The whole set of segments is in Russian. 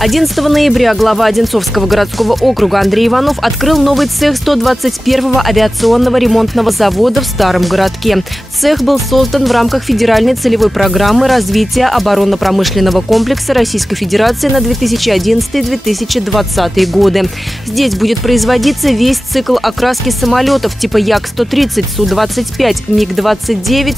11 ноября глава Одинцовского городского округа Андрей Иванов открыл новый цех 121-го авиационного ремонтного завода в Старом городке. Цех был создан в рамках федеральной целевой программы развития оборонно-промышленного комплекса Российской Федерации на 2011-2020 годы. Здесь будет производиться весь цикл окраски самолетов типа Як-130, Су-25, МиГ-29,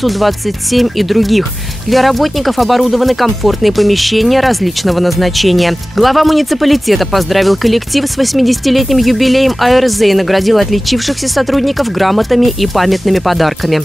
Су-27 и других. Для работников оборудованы комфортные помещения различного назначения. Глава муниципалитета поздравил коллектив с 80-летним юбилеем АРЗ и наградил отличившихся сотрудников грамотами и памятными подарками.